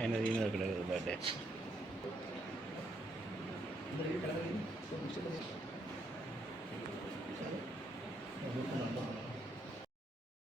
ఆయన ఈయన అక్కడ బర్త్డే.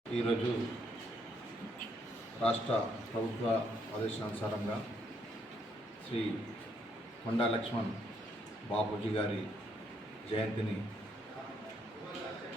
ఈరోజు రాష్ట్ర ప్రభుత్వ ఆదేశానుసారంగా శ్రీ కొండా లక్ష్మణ్ బాపూజీ గారి జయంతిని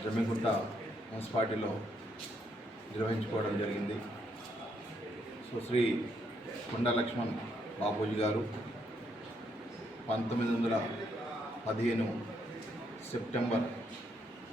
జమ్మిగుంట మున్సిపాలిటీలో నిర్వహించుకోవడం జరిగింది. సో శ్రీ కొండ లక్ష్మణ్ బాపూజీ గారు. పంతొమ్మిది వందల పదిహేను సెప్టెంబర్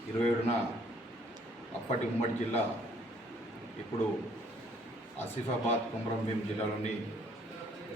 ఇరవై ఏడున అప్పటి ఉమ్మడి జిల్లా ఇప్పుడు ఆసిఫాబాద్ కుమరంభీం జిల్లాలోని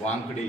వాంకడి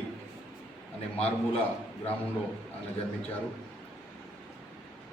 అనే మారుమూల గ్రామంలో ఆయన జన్మించారు.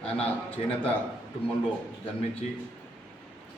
ఆయన చేనేత కుటుంబంలో జన్మించి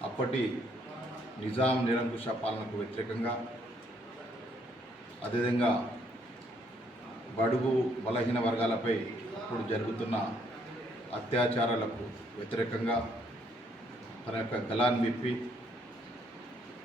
అప్పటి నిజాం నిరంకుశ పాలనకు వ్యతిరేకంగా అదేవిధంగా బడుగు బలహీన వర్గాలపై ఇప్పుడు జరుగుతున్న అత్యాచారాలకు వ్యతిరేకంగా తన యొక్క గలాన్ని విప్పి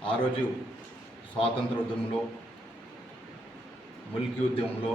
ఆ రోజు స్వాతంత్ర ఉద్యమంలో ముల్కీ ఉద్యమంలో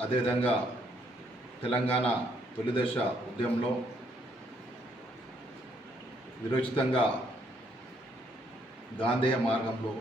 అదేవిధంగా తెలంగాణ తొలిదశ ఉద్యమంలో విరోచితంగా గాంధేయ మార్గంలో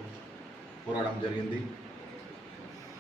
పోరాడడం జరిగింది.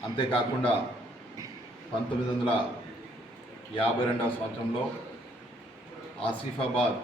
అంతేకాకుండా పంతొమ్మిది వందల యాభై రెండవ సంవత్సరంలో ఆసిఫాబాద్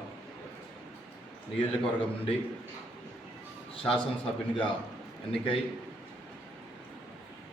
నియోజకవర్గం నుండి శాసనసభ్యునిగా ఎన్నికై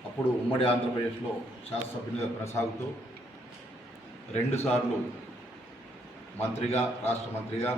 అప్పుడు ఉమ్మడి ఆంధ్రప్రదేశ్లో శాసనసభ్యునిగా కొనసాగుతూ రెండుసార్లు మంత్రిగా రాష్ట్ర మంత్రిగా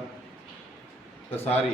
ఒకసారి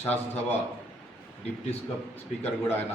శాసనసభ డిప్యూటీ స్పీకర్ కూడా ఆయన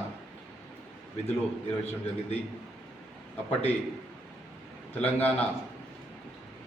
విధులు నిర్వహించడం జరిగింది. అప్పటి తెలంగాణ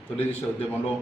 తొలి దిశ ఉద్యమంలో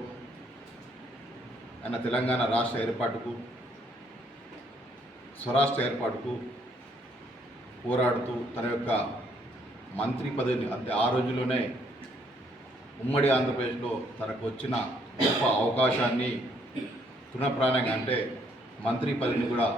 ఆయన తెలంగాణ రాష్ట్ర ఏర్పాటుకు స్వరాష్ట్ర ఏర్పాటుకు పోరాడుతూ తన యొక్క మంత్రి పదవిని అంటే ఆ రోజుల్లోనే ఉమ్మడి ఆంధ్రప్రదేశ్లో తనకు వచ్చిన గొప్ప అవకాశాన్ని తృణప్రాణంగా అంటే మంత్రి పదవిని కూడా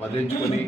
వదిలించుకొని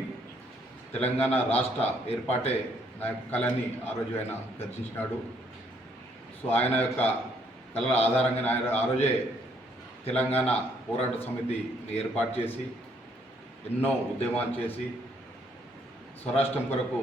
తెలంగాణ రాష్ట్ర ఏర్పాటే నా యొక్క కళని ఆ రోజు ఆయన దర్శించినాడు. సో ఆయన యొక్క కళల ఆధారంగా ఆయన ఆ రోజే తెలంగాణ పోరాట సమితిని ఏర్పాటు చేసి ఎన్నో ఉద్యమాలు చేసి స్వరాష్ట్రం కొరకు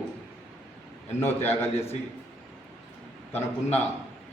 ఎన్నో త్యాగాలు చేసి తనకున్న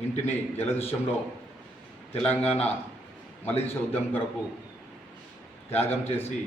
ఇంటిని జలదృశ్యంలో తెలంగాణ మలిదిశ ఉద్యమం కొరకు త్యాగం చేసి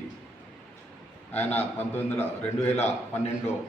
ఆయన పంతొమ్మిది వందల రెండు వేల పన్నెండులో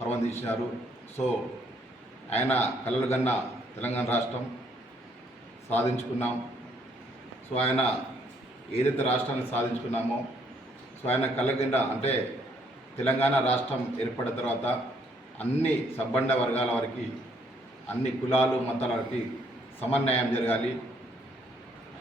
ప్రబంధించినారు సో ఆయన కలలు గన్న తెలంగాణ రాష్ట్రం సాధించుకున్నాం. సో ఆయన ఏదైతే రాష్ట్రాన్ని సాధించుకున్నామో సో ఆయన కలగండ అంటే తెలంగాణ రాష్ట్రం ఏర్పడిన తర్వాత అన్ని సబ్బండ వర్గాల వారికి అన్ని కులాలు మతాల వారికి సమన్వయం జరగాలి.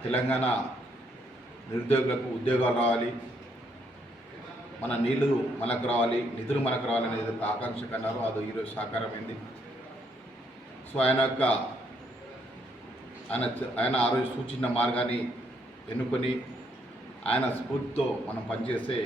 తెలంగాణ నిరుద్యోగులకు ఉద్యోగాలు రావాలి. మన నీళ్ళు మనకు రావాలి నిధులు మనకు రావాలి అనేది ఒక ఆకాంక్ష కన్నారు. అది ఈరోజు సాకారమైంది. సో ఆయన యొక్క ఆయన ఆయన ఆ రోజు సూచించిన మార్గాన్ని ఎన్నుకొని ఆయన స్ఫూర్తితో మనం పనిచేస్తే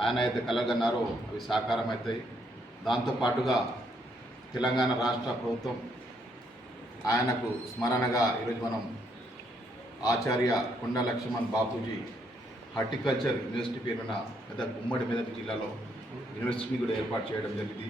ఆయన అయితే కలగన్నారో అవి సాకారం అవుతాయి దాంతోపాటుగా తెలంగాణ రాష్ట్ర ప్రభుత్వం ఆయనకు స్మరణగా ఈరోజు మనం ఆచార్య కొండ లక్ష్మణ్ బాపూజీ హార్టికల్చర్ యూనివర్సిటీ పేరున పెద్ద గుమ్మడి మెదక్ జిల్లాలో యూనివర్సిటీని కూడా ఏర్పాటు చేయడం జరిగింది.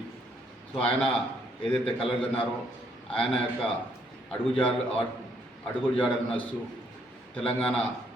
సో ఆయన ఏదైతే కలగన్నారో ఆయన యొక్క అడుగుజాడు అడుగుజాడలు నడుస్తూ తెలంగాణ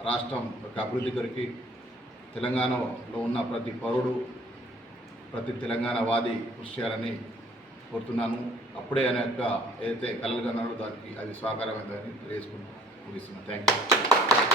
రాష్ట్రం యొక్క అభివృద్ధి కొరికి తెలంగాణలో ఉన్న ప్రతి పౌరుడు ప్రతి తెలంగాణ వాది కృషి చేయాలని కోరుతున్నాను. అప్పుడే ఆయన యొక్క ఏదైతే కలలు ఉన్నారో దానికి అది స్వాకారమైందని తెలియజేసుకుంటూ ముగిస్తున్నాను థ్యాంక్ యూ